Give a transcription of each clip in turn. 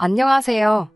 안녕하세요.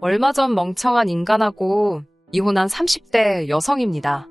얼마 전 멍청한 인간하고 이혼한 30대 여성입니다.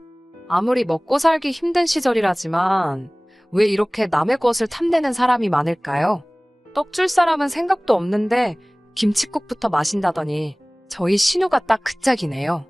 아무리 먹고 살기 힘든 시절이라지만 왜 이렇게 남의 것을 탐내는 사람이 많을까요? 떡 줄 사람은 생각도 없는데 김치국부터 마신다더니 저희 신우가 딱 그 짝이네요.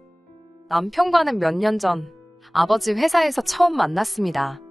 남편과는 몇 년 전 아버지 회사에서 처음 만났습니다.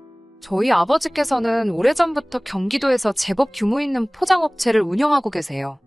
저희 아버지께서는 오래전부터 경기도에서 제법 규모 있는 포장업체를 운영하고 계세요.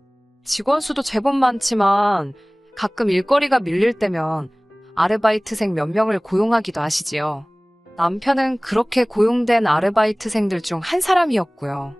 직원 수도 제법 많지만 가끔 일거리가 밀릴 때면 아르바이트생 몇 명을 고용하기도 하시지요. 남편은 그렇게 고용된 아르바이트생들 중 한 사람이었고요.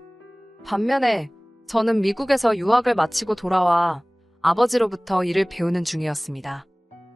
반면에 저는 미국에서 유학을 마치고 돌아와 아버지로부터 일을 배우는 중이었습니다.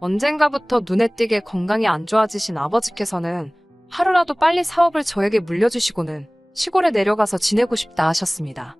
언젠가부터 눈에 띄게 건강이 안 좋아지신 아버지께서는 하루라도 빨리 사업을 저에게 물려주시고는 시골에 내려가서 지내고 싶다 하셨습니다.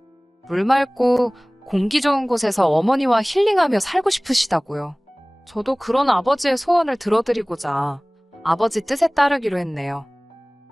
물 맑고 공기 좋은 곳에서 어머니와 힐링하며 살고 싶으시다고요. 저도 그런 아버지의 소원을 들어드리고자 아버지 뜻에 따르기로 했네요.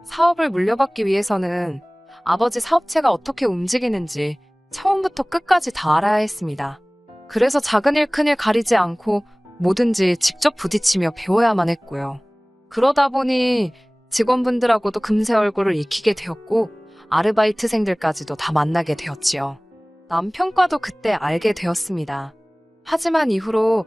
사업을 물려받기 위해서는 아버지 사업체가 어떻게 움직이는지 처음부터 끝까지 다 알아야 했습니다. 그래서 작은 일, 큰일 가리지 않고 뭐든지 직접 부딪히며 배워야만 했고요. 그러다 보니 직원분들하고도 금세 얼굴을 익히게 되었고 아르바이트생들까지도 다 만나게 되었지요. 남편과도 그때 알게 되었습니다. 하지만 이후로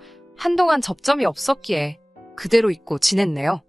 한동안 접점이 없었기에 그대로 잊고 지냈네요.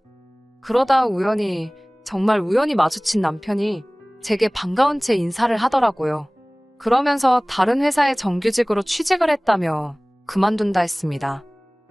그러다 우연히, 정말 우연히 마주친 남편이 제게 반가운 채 인사를 하더라고요. 그러면서 다른 회사에 정규직으로 취직을 했다며 그만둔다 했습니다.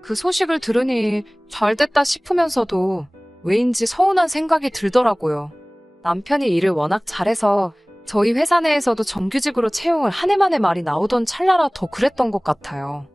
그 소식을 들으니 잘 됐다 싶으면서도 왜인지 서운한 생각이 들더라고요. 남편이 일을 워낙 잘해서 저희 회사 내에서도 정규직으로 채용을 한 해 만에 말이 나오던 찰나라 더 그랬던 것 같아요.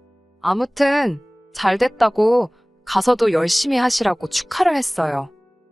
아무튼 잘 됐다고 가서도 열심히 하시라고 축하를 했어요.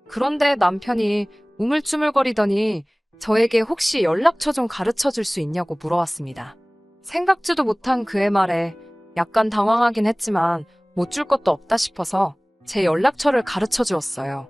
그런데 남편이 우물쭈물거리더니 저에게 혹시 연락처 좀 가르쳐 줄 수 있냐고 물어왔습니다. 생각지도 못한 그의 말에 약간 당황하긴 했지만 못 줄 것도 없다 싶어서 제 연락처를 가르쳐 주었어요.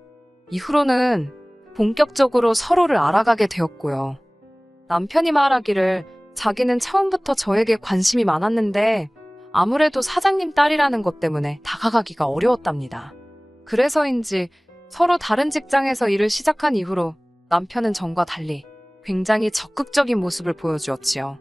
이후로는 본격적으로 서로를 알아가게 되었고요. 남편이 말하기를 자기는 처음부터 저에게 관심이 많았는데 아무래도 사장님 딸이라는 것 때문에 다가가기가 어려웠답니다. 그래서인지 서로 다른 직장에서 일을 시작한 이후로 남편은 전과 달리 굉장히 적극적인 모습을 보여주었지요.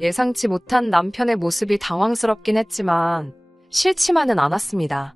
예상치 못한 남편의 모습이 당황스럽긴 했지만 싫지만은 않았습니다.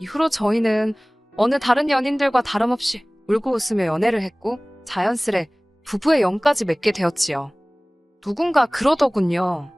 이후로 저희는 어느 다른 연인들과 다름없이 울고 웃으며 연애를 했고 자연스레 부부의 영까지 맺게 되었지요. 누군가 그러더군요.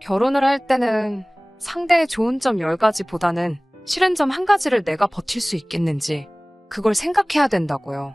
결혼을 할 때는 상대의 좋은 점 10가지보다는 싫은 점 한 가지를 내가 버틸 수 있겠는지 그걸 생각해야 된다고요.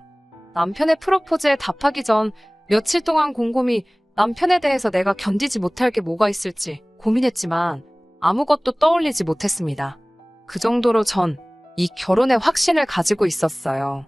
남편의 프로포즈에 답하기 전 며칠 동안 곰곰이 남편에 대해서 내가 견디지 못할 게 뭐가 있을지 고민했지만 아무것도 떠올리지 못했습니다. 그 정도로 전 이 결혼에 확신을 가지고 있었어요.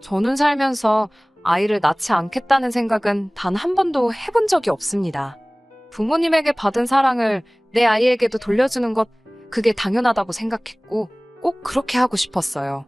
저는 살면서 아이를 낳지 않겠다는 생각은 단 한 번도 해본 적이 없습니다. 부모님에게 받은 사랑을 내 아이에게도 돌려주는 것, 그게 당연하다고 생각했고, 꼭 그렇게 하고 싶었어요.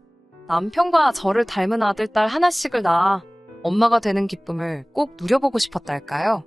남편과 저를 닮은 아들, 딸 하나씩을 낳아 엄마가 되는 기쁨을 꼭 누려보고 싶었달까요?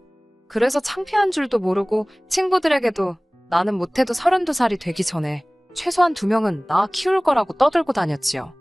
그래서 창피한 줄도 모르고 친구들에게도 나는 못해도 32살이 되기 전에 최소한 두 명은 낳아 키울 거라고 떠들고 다녔지요.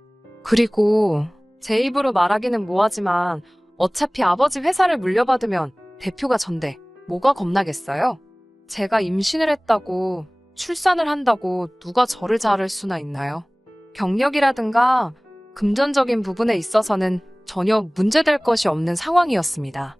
그리고 제 입으로 말하기는 뭐하지만 어차피 아버지 회사를 물려받으면 대표가 전데 뭐가 겁나겠어요? 제가 임신을 했다고 출산을 한다고 누가 저를 자를 수나 있나요? 경력이라든가 금전적인 부분에 있어서는 전혀 문제될 것이 없는 상황이었습니다.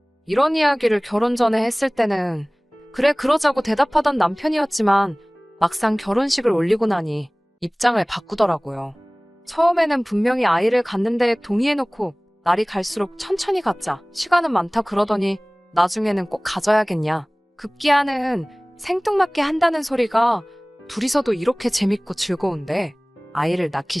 이런 이야기를 결혼 전에 했을 때는 그래 그러자고 대답하던 남편이었지만 막상 결혼식을 올리고 나니 입장을 바꾸더라고요. 처음에는 분명히 아이를 갖는 데 동의해놓고 날이 갈수록 천천히 갖자 시간은 많다 그러더니 나중에는 꼭 가져야겠냐 급기야는 생뚱맞게 한다는 소리가 둘이서도 이렇게 재밌고 즐거운데 아이를 낳기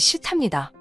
싫답니다.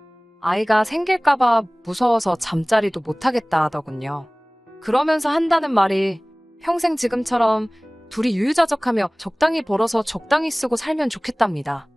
아이가 생길까봐 무서워서 잠자리도 못하겠다 하더군요. 그러면서 한다는 말이 평생 지금처럼 둘이 유유자적하며 적당히 벌어서 적당히 쓰고 살면 좋겠답니다.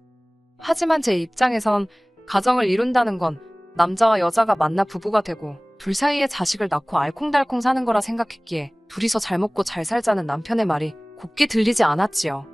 하지만 제 입장에선 가정을 이룬다는 건 남자와 여자가 만나 부부가 되고 둘 사이에 자식을 낳고 알콩달콩 사는 거라 생각했기에 둘이서 잘 먹고 잘 살자는 남편의 말이 곱게 들리지 않았지요.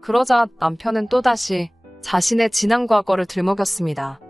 그러자 남편은 또다시 자신의 지난 과거를 들먹였습니다.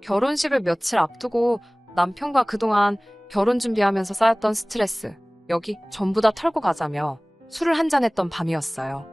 결혼식을 며칠 앞두고 남편과 그동안 결혼 준비하면서 쌓였던 스트레스, 여기 전부 다 털고 가자며 술을 한잔했던 밤이었어요.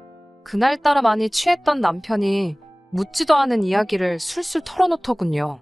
그날따라 많이 취했던 남편이 묻지도 않은 이야기를 술술 털어놓더군요.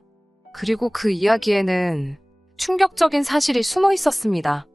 그리고 그 이야기에는 충격적인 사실이 숨어 있었습니다.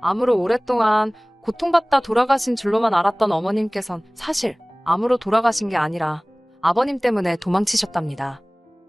암으로 오랫동안 고통받다 돌아가신 줄로만 알았던 어머님께선 사실 암으로 돌아가신 게 아니라 아버님 때문에 도망치셨답니다.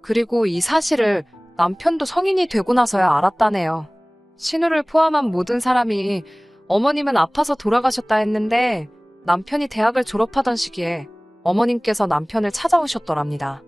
그리고 이 사실을 남편도 성인이 되고 나서야 알았다네요. 신우를 포함한 모든 사람이 어머님은 아파서 돌아가셨다 했는데 남편이 대학을 졸업하던 시기에 어머님께서 남편을 찾아오셨더랍니다.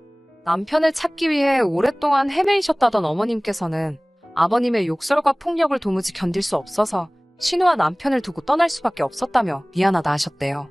남편을 찾기 위해 오랫동안 헤매이셨다던 어머님께서는 아버님의 욕설과 폭력을 도무지 견딜 수 없어서 신우와 남편을 두고 떠날 수밖에 없었다며 미안하다 하셨대요.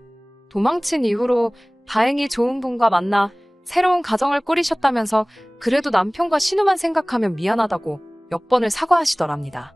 도망친 이후로 다행히 좋은 분과 만나 새로운 가정을 꾸리셨다면서 그래도 남편과 신우만 생각하면 미안하다고 몇 번을 사과하시더랍니다.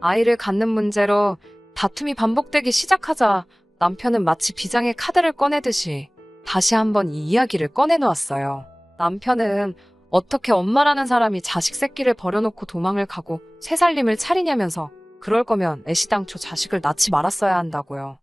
아이를 갖는 문제로 다툼이 반복되기 시작하자 남편은 마치 비장의 카드를 꺼내듯이 다시 한번 이 이야기를 꺼내놓았어요. 남편은 어떻게 엄마라는 사람이 자식 새끼를 버려놓고 도망을 가고 새살림을 차리냐면서 그럴 거면 애시당초 자식을 낳지 말았어야 한다고요.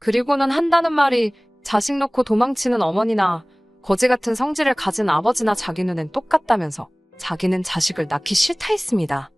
그리고는 한다는 말이 자식 놓고 도망치는 어머니나 거지 같은 성질을 가진 아버지나 자기 눈엔 똑같다면서 자기는 자식을 낳기 싫다 했습니다.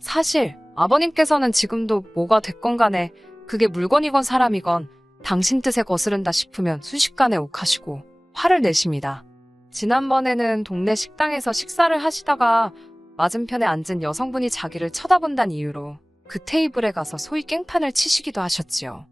사실 아버님께서는 지금도 뭐가 됐건 간에 그게 물건이건 사람이건 당신 뜻에 거스른다 싶으면 순식간에 욱하시고 화를 내십니다. 지난번에는 동네 식당에서 식사를 하시다가 맞은편에 앉은 여성분이 자기를 쳐다본다는 이유로 그 테이블에 가서 소위 깽판을 치시기도 하셨지요.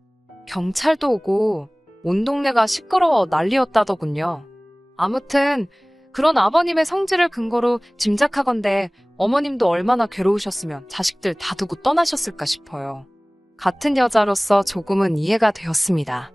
경찰도 오고 온 동네가 시끄러워 난리였다더군요. 아무튼 그런 아버님의 성질을 근거로 짐작하건대 어머님도 얼마나 괴로우셨으면 자식들 다 두고 떠나셨을까 싶어요. 같은 여자로서 조금은 이해가 되었습니다.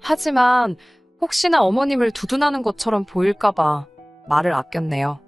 하지만 혹시나 어머님을 두둔하는 것처럼 보일까봐 말을 아꼈네요.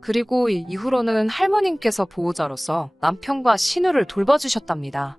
그리고 이 이후로는 할머님께서 보호자로서 남편과 신우를 돌봐주셨답니다.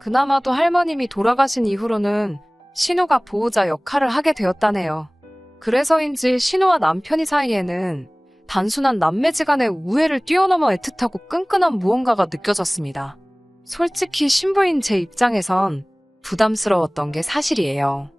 그나마도 할머님이 돌아가신 이후로는 신우가 보호자 역할을 하게 되었다네요. 그래서인지 신우와 남편이 사이에는 단순한 남매지간의 우애를 뛰어넘어 애틋하고 끈끈한 무언가가 느껴졌습니다. 솔직히 신부인 제 입장에선 부담스러웠던 게 사실이에요.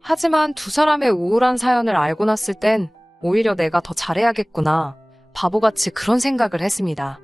하지만 두 사람의 우울한 사연을 알고 났을 땐 오히려 내가 더 잘해야겠구나. 바보같이 그런 생각을 했습니다.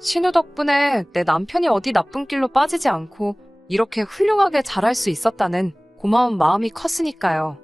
신우 덕분에 내 남편이 어디 나쁜 길로 빠지지 않고 이렇게 훌륭하게 자랄 수 있었다는 고마운 마음이 컸으니까요.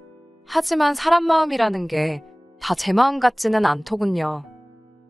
하지만 사람 마음이라는 게 다 제 마음 같지는 않더군요.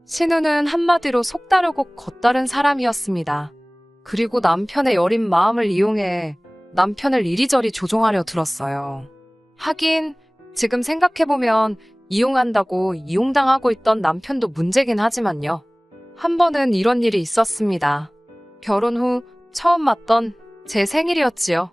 신우는 한마디로 속다르고 겉다른 사람이었습니다. 그리고 남편의 여린 마음을 이용해 남편을 이리저리 조종하려 들었어요. 하긴 지금 생각해보면 이용한다고 이용당하고 있던 남편도 문제긴 하지만요. 한 번은 이런 일이 있었습니다. 결혼 후 처음 맞던 제 생일이었지요.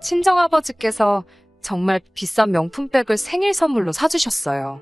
친정아버지께서 정말 비싼 명품백을 생일 선물로 사주셨어요.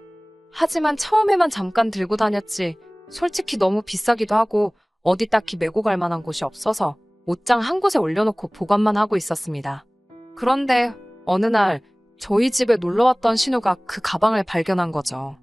하지만 처음에만 잠깐 들고 다녔지 솔직히 너무 비싸기도 하고 어디 딱히 메고 갈 만한 곳이 없어서 옷장 한 곳에 올려놓고 보관만 하고 있었습니다. 그런데 어느 날 저희 집에 놀러 왔던 신우가 그 가방을 발견한 거죠.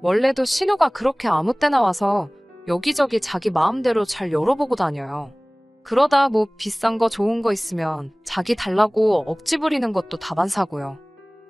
원래도 신우가 그렇게 아무 때나 와서 여기저기 자기 마음대로 잘 열어보고 다녀요. 그러다 뭐 비싼 거 좋은 거 있으면 자기 달라고 억지 부리는 것도 다반사고요.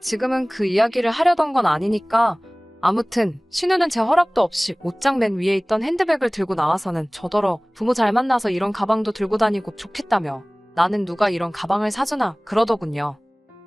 지금은 그 이야기를 하려던 건 아니니까 아무튼 신우는 제 허락도 없이 옷장 맨 위에 있던 핸드백을 들고 나와서는 저더러 부모 잘 만나서 이런 가방도 들고 다니고 좋겠다며 나는 누가 이런 가방을 사주나 그러더군요.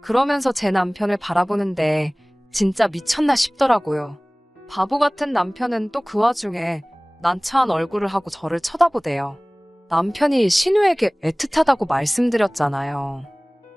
그러면서 제 남편을 바라보는데 진짜 미쳤나 싶더라고요. 바보 같은 남편은 또 그 와중에 난처한 얼굴을 하고 저를 쳐다보대요. 남편이 신우에게 애틋하다고 말씀드렸잖아요.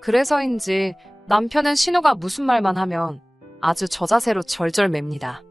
그래서인지 남편은 신우가 무슨 말만 하면 아주 저자세로 절절 맵니다.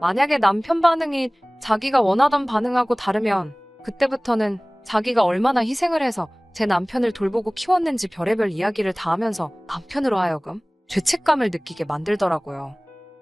만약에 남편 반응이 자기가 원하던 반응하고 다르면 그때부터는 자기가 얼마나 희생을 해서 제 남편을 돌보고 키웠는지 별의별 이야기를 다 하면서 남편으로 하여금 죄책감을 느끼게 만들더라고요.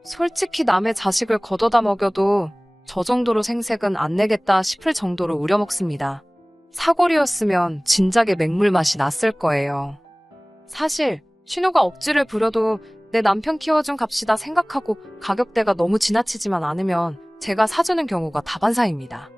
솔직히 남의 자식을 걷어다 먹여도 저 정도로 생색은 안 내겠다 싶을 정도로 우려먹습니다. 사골이었으면 진작에 맹물 맛이 났을 거예요. 사실 신우가 억지를 부려도 내 남편 키워준 값이다 생각하고 가격대가 너무 지나치지만 않으면 제가 사주는 경우가 다반사입니다.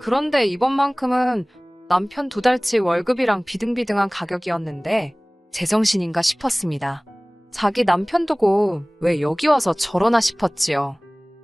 그런데 이번만큼은 남편 두 달치 월급이랑 비등비등한 가격이었는데 제정신인가 싶었습니다. 자기 남편 두고 왜 여기 와서 저러나 싶었지요.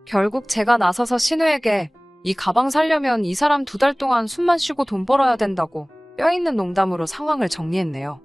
결국 제가 나서서 신우에게 이 가방 살려면 이 사람 두 달 동안 숨만 쉬고 돈 벌어야 된다고 뼈있는 농담으로 상황을 정리했네요.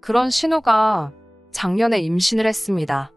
그런 신우가 작년에 임신을 했습니다.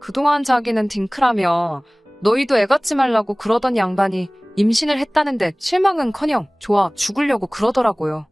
그동안 자기는 딩크라며 너희도 애 갖지 말라고 그러던 양반이 임신을 했다는데 실망은커녕 좋아 죽으려고 그러더라고요.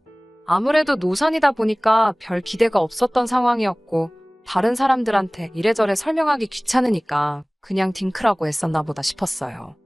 아무래도 노산이다 보니까 별 기대가 없었던 상황이었고 다른 사람들한테 이래저래 설명하기 귀찮으니까 그냥 딩크라고 했었나 보다 싶었어요.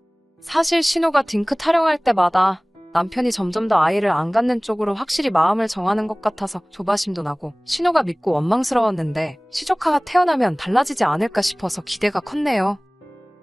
사실 신우가 딩크 타령할 때마다 남편이 점점 더 아이를 안 갖는 쪽으로 확실히 마음을 정하는 것 같아서 조바심도 나고 신우가 믿고 원망스러웠는데 시조카가 태어나면 달라지지 않을까 싶어서 기대가 컸네요.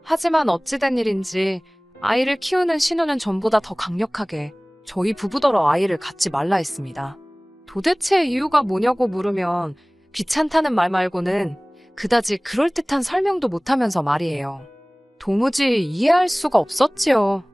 하지만 어찌된 일인지 아이를 키우는 신우는 전보다 더 강력하게 저희 부부더러 아이를 갖지 말라 했습니다. 도대체 이유가 뭐냐고 물으면 귀찮다는 말 말고는 그다지 그럴듯한 설명도 못하면서 말이에요. 도무지 이해할 수가 없었지요.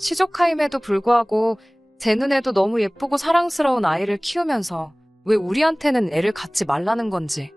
시조카임에도 불구하고 제 눈에도 너무 예쁘고 사랑스러운 아이를 키우면서 왜 우리한테는 애를 갖지 말라는 건지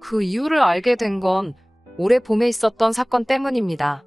그 이유를 알게 된 건 올해 봄에 있었던 사건 때문입니다.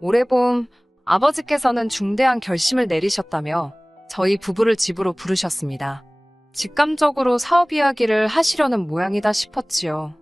올해 봄 아버지께서는 중대한 결심을 내리셨다며 저희 부부를 집으로 부르셨습니다. 직감적으로 사업 이야기를 하시려는 모양이다 싶었지요.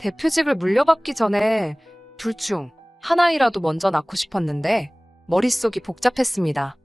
대표직을 물려받기 전에 둘 중 하나이라도 먼저 낳고 싶었는데 머릿속이 복잡했습니다.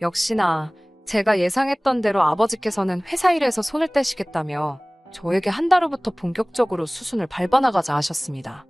역시나 제가 예상했던 대로 아버지께서는 회사 일에서 손을 떼시겠다며 저에게 한 달 후부터 본격적으로 수순을 밟아나가자 하셨습니다.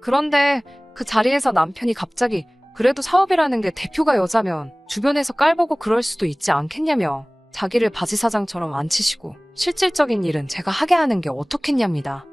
그런데 그 자리에서 남편이 갑자기 그래도 사업이라는 게 대표가 여자면 주변에서 깔보고 그럴 수도 있지 않겠냐며 자기를 바지 사장처럼 앉히시고 실질적인 일은 제가 하게 하는 게 어떻겠냐입니다.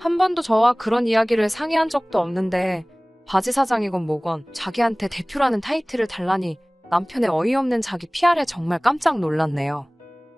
한 번도 저와 그런 이야기를 상의한 적도 없는데 바지 사장이건 뭐건 자기한테 대표라는 타이틀을 달라니 남편의 어이없는 자기 PR에 정말 깜짝 놀랐네요.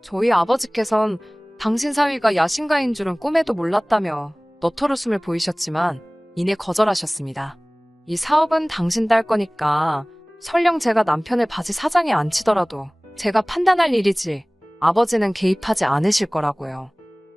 저희 아버지께선 당신 사위가 야신가인 줄은 꿈에도 몰랐다며 너털웃음을 보이셨지만 이내 거절하셨습니다. 이 사업은 당신 딸 거니까 설령 제가 남편을 바지 사장에 앉히더라도 제가 판단할 일이지 아버지는 개입하지 않으실 거라고요.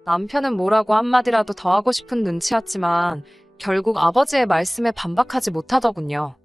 남편은 뭐라고 한마디라도 더 하고 싶은 눈치였지만 결국 아버지의 말씀에 반박하지 못하더군요.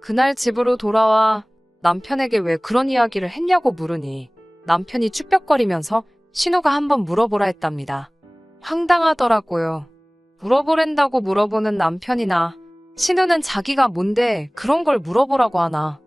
그날 집으로 돌아와 남편에게 왜 그런 이야기를 했냐고 물으니 남편이 쭈뼛거리면서 신우가 한번 물어보라 했답니다. 황당하더라고요. 물어보랜다고 물어보는 남편이나 신우는 자기가 뭔데 그런 걸 물어보라고 하나.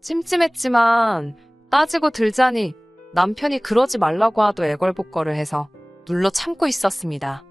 찜찜했지만 따지고 들자니 남편이 그러지 말라고 하도 애걸복걸을 해서 눌러 참고 있었습니다.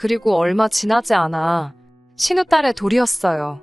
그리고 얼마 지나지 않아 신우 딸의 돌이었어요.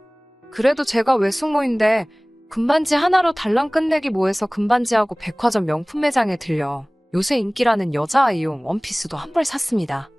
그래도 제가 외숙모인데 금반지 하나로 달랑 끝내기 뭐해서 금반지하고 백화점 명품 매장에 들려 요새 인기라는 여자아이용 원피스도 한 벌 샀습니다.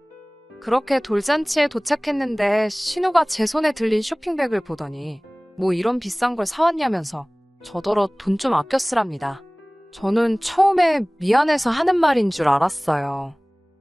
그렇게 돌잔치에 도착했는데 신우가 제 손에 들린 쇼핑백을 보더니 뭐 이런 비싼 걸 사왔냐면서 저더러 돈 좀 아껴 쓰랍니다. 저는 처음에 미안해서 하는 말인 줄 알았어요.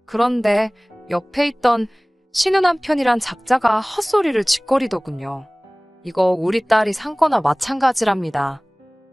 그런데 옆에 있던 신우 남편이란 작자가 헛소리를 짓거리더군요. 이거 우리 딸이 산 거나 마찬가지랍니다.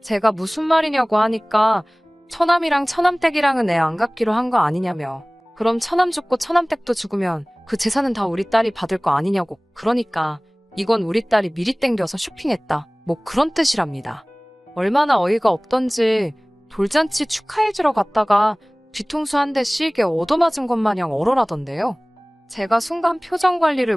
제가 무슨 말이냐고 하니까 처남이랑 처남댁이랑은 애안 갖기로 한 거 아니냐며 그럼 처남 죽고 처남댁도 죽으면 그 재산은 다 우리 딸이 받을 거 아니냐고 그러니까 이건 우리 딸이 미리 땡겨서 쇼핑했다 뭐 그런 뜻이랍니다. 얼마나 어이가 없던지 돌잔치 축하해주러 갔다가 뒤통수 한대 씌게 얻어맞은 것 마냥 얼얼하던데요. 제가 순간 표정 관리를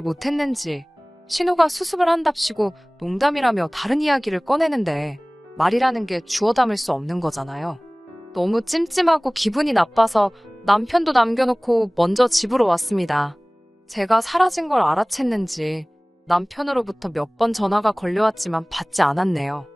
못했는지 신우가 수습을 한답시고 농담이라며 다른 이야기를 꺼내는데 말이라는 게 주워 담을 수 없는 거잖아요. 너무 찜찜하고 기분이 나빠서 남편도 남겨놓고 먼저 집으로 왔습니다. 제가 사라진 걸 알아챘는지 남편으로부터 몇 번 전화가 걸려왔지만 받지 않았네요.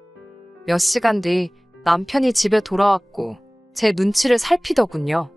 몇 시간 뒤 남편이 집에 돌아왔고 제 눈치를 살피더군요.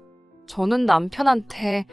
저는 남편한테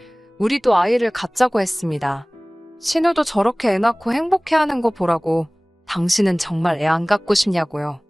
우리도 아이를 갖자고 했습니다. 신우도 저렇게 애 낳고 행복해하는 거 보라고 당신은 정말 애 안 갖고 싶냐고요.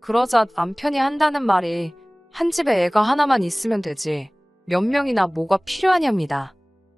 그러자 남편이 한다는 말이 한 집에 애가 하나만 있으면 되지 몇 명이나 뭐가 필요하냐입니다.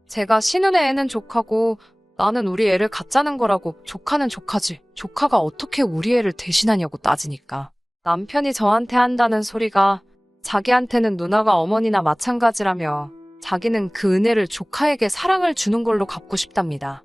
제가 신우네 애는 족하고 나는 우리 애를 갖자는 거라고 조카는 조카지. 조카가 어떻게 우리 애를 대신하냐고 따지니까. 남편이 저한테 한다는 소리가 자기한테는 누나가 어머니나 마찬가지라며 자기는 그 은혜를 조카에게 사랑을 주는 걸로 갚고 싶답니다.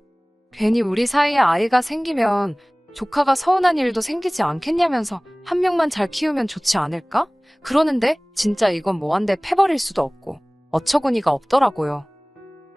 괜히 우리 사이에 아이가 생기면 조카가 서운한 일도 생기지 않겠냐면서 한 명만 잘 키우면 좋지 않을까? 그러는데 진짜 이건 뭐한데 패버릴 수도 없고 어처구니가 없더라고요.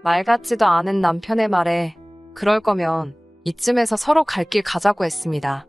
말 같지도 않은 남편의 말에 그럴 거면 이쯤에서 서로 갈 길 가자고 했습니다.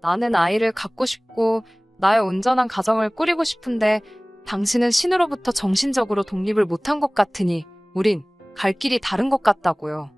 나는 아이를 갖고 싶고 나의 온전한 가정을 꾸리고 싶은데 당신은 신으로부터 정신적으로 독립을 못한 것 같으니 우린 갈 길이 다른 것 같다고요.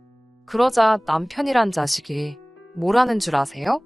그러자 남편이란 자식이 뭐라는 줄 아세요?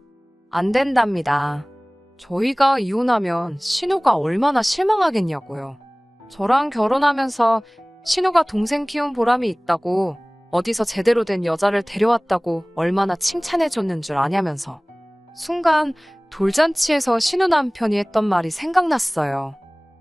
안 된답니다. 저희가 이혼하면 신우가 얼마나 실망하겠냐고요. 저랑 결혼하면서 신우가 동생 키운 보람이 있다고 어디서 제대로 된 여자를 데려왔다고 얼마나 칭찬해줬는 줄 아냐면서. 순간 돌잔치에서 신우 남편이 했던 말이 생각났어요.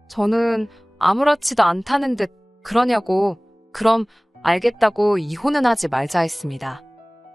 저는 아무렇지도 않다는 듯 그러냐고 그럼 알겠다고 이혼은 하지 말자 했습니다.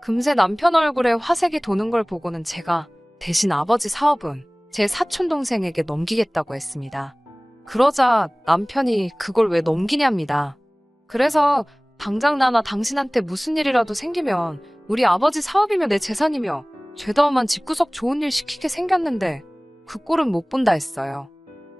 금세 남편 얼굴에 화색이 도는 걸 보고는 제가 대신 아버지 사업은 제 사촌 동생에게 넘기겠다고 했습니다. 그러자 남편이 그걸 왜 넘기냐입니다. 그래서 당장 나나 당신한테 무슨 일이라도 생기면 우리 아버지 사업이며 내 재산이며 죄다 엄한 집구석 좋은 일 시키게 생겼는데 그 꼴은 못 본다 했어요.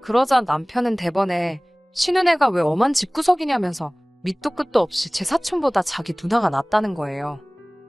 그러자 남편은 대번에 신은혜가 왜 엄한 집구석이냐면서 밑도 끝도 없이 제 사촌보다 자기 누나가 낫다는 거예요.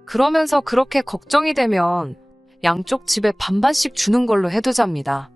그러면서 그렇게 걱정이 되면 양쪽 집에 반반씩 주는 걸로 해두잡니다.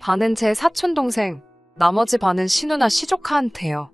반은 제 사촌 동생, 나머지 반은 신우나 시조카한테요.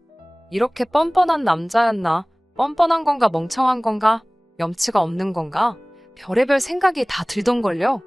이렇게 뻔뻔한 남자였나? 뻔뻔한 건가 멍청한 건가? 염치가 없는 건가? 별의별 생각이 다 들던걸요?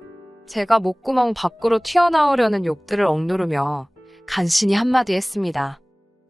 제가 목구멍 밖으로 튀어나오려는 욕들을 억누르며 간신히 한마디 했습니다.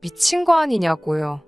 미친 거 아니냐고요.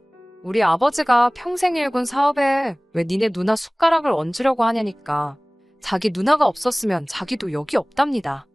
우리 아버지가 평생 일군 사업에 왜 니네 누나 숟가락을 얹으려고 하냐니까. 자기 누나가 없었으면 자기도 여기 없답니다.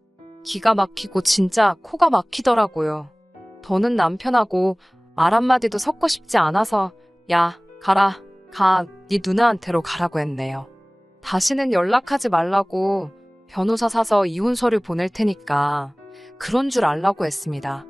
기가 막히고 진짜 코가 막히더라고요. 더는 남편하고 말 한마디도 섞고 싶지 않아서 야 가라 가 네 누나한테로 가라고 했네요. 다시는 연락하지 말라고 변호사 사서 이혼 서류 보낼 테니까 그런 줄 알라고 했습니다.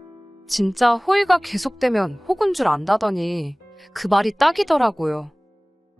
진짜 호의가 계속되면 혹은 줄 안다더니 그 말이 딱이더라고요.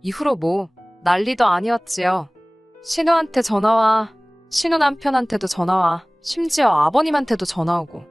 이후로 뭐 난리도 아니었지요. 신우한테 전화와 신우 남편한테도 전화와 심지어 아버님한테도 전화오고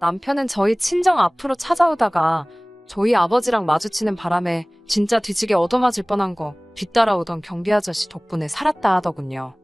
남편은 저희 친정 앞으로 찾아오다가 저희 아버지랑 마주치는 바람에 진짜 뒤지게 얻어맞을 뻔한 거 뒤따라오던 경비 아저씨 덕분에 살았다 하더군요.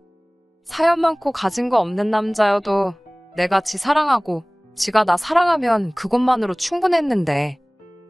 사연 많고 가진 거 없는 남자여도 내가 지 사랑하고 지가 나 사랑하면 그것만으로 충분했는데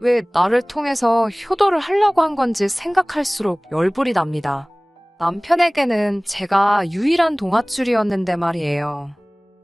왜 나를 통해서 효도를 하려고 한 건지 생각할수록 열불이 납니다. 남편에게는 제가 유일한 동아줄이었는데 말이에요.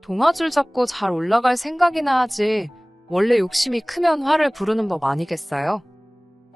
동아줄 잡고 잘 올라갈 생각이나 하지 원래 욕심이 크면 화를 부르는 법 아니겠어요?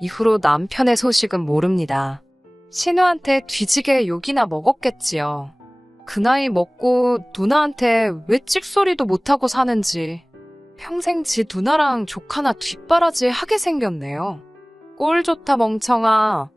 이후로 남편의 소식은 모릅니다. 신우한테 뒤지게 욕이나 먹었겠지요. 그 나이 먹고 누나한테 왜 찍소리도 못하고 사는지 평생 지 누나랑 조카나 뒷바라지 하게 생겼네요. 꼴 좋다 멍청아.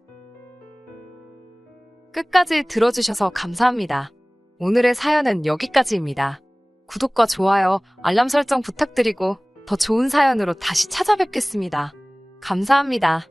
끝까지 들어주셔서 감사합니다. 오늘의 사연은 여기까지입니다. 구독과 좋아요, 알람 설정 부탁드리고 더 좋은 사연으로 다시 찾아뵙겠습니다. 감사합니다.